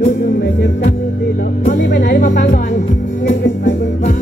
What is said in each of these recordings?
รู้ทำไมเจ็บช้ำที่เราเขารีบไปไหนมาฟังก่อนยังเป็นไฟบนฟ้า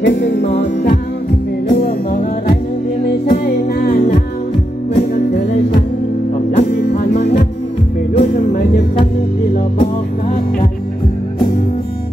เห็นเป็นหมอกขาวไม่รู้ว่าหมอกอะไรนั่นที่ไม่ใช่หน้าหนาวเหมือนกับเธอและฉันความรักที่ผ่านมานั้นไม่รู้ทำไมเจ็บช้ำที่เราบอกรักกัน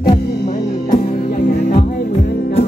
ก็ที่มันตายอยากจะต่อให้เหมือนเก่า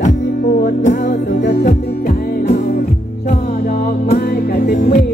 รักที่ปวดร้าวส่งกระทบถึงใจเราช่อดอกไม้กลายเป็นมีด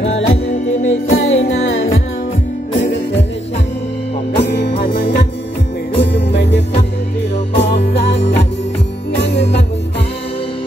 อกอะไรที่ไม่ใช่หน้าหนาวเมื่อกับเธอและฉันความรักที่ผ่านมานั้นไม่รู้ทำไมเจ็บช้ำที่เราบอกรักกันงั้นไปบนฟ้า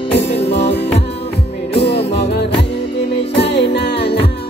ให้เป็นหมอกขาวไม่รู้ว่าหมอกอะไรที่ไม่ใช่หน้าหนาว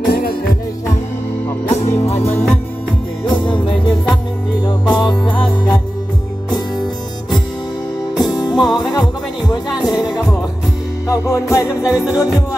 เมื่อกับเธอและฉันความรักที่ผ่านมานั้นไม่รู้ทำไมเจ็บช้ำที่เราบอกรักกันหมอกนะครับผมก็เป็นอีกเวอร์ชันหนึงนะครับผมขอบคุณไปรุ่มใจวิสรุตด้วย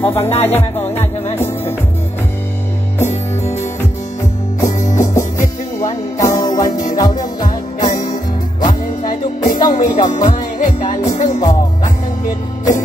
พอฟังได้ใช่ไหมพอฟังได้ใช่ไหมคิดถึงวันเก่าวันที่เราเริ่มรักกัน วันเล่นใจทุกปีต้องมีดอกไม้ให้กันทั้งบอกรักทั้งคิดถึง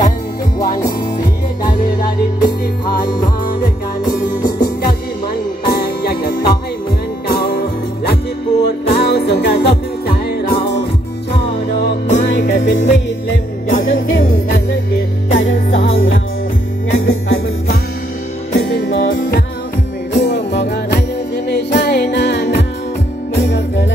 กันทุกวันเสียดายเวลาดีที่ผ่านมาด้วยกันแก้วที่มันแตกอยากจะต่อให้เหมือนเก่ารักที่ปวดร้าวส่งกระทบถึงใจเราช่อดอกไม้กลายเป็นมีดเล่มยาวทั้งทิ่ม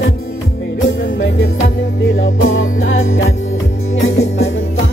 นั้นไม่รู้ทำไมเจ็บซ้ำทั้งที่เราบอกรักกันง่ายขึ้นไปบนฟ้า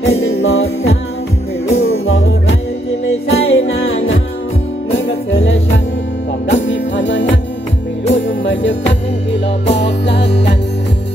ให้เป็นหมอกขาวไม่รู้หมอกอะไรที่ไม่ใช่หน้าหนาวเหมือนกับเธอและฉันความรักที่ผ่านมานั้น ไม่รู้ทำไมเจ็บซ้ำทั้งที่เราบอกรักกัน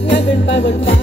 ง่ายขึ้นไปบนฟ้า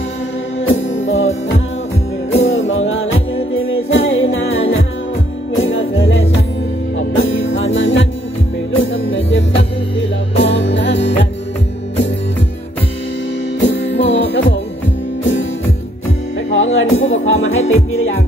ไปขอเงินผู้ปกครองมาให้ติ๊บพี่หรือยัง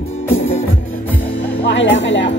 ว่าให้แล้วให้แล้ว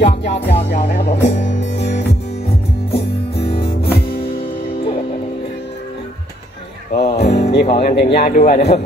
หยอกหยอกหยอกหยอกนะครับผมก็มีของกันเพลงยากด้วยนะครับ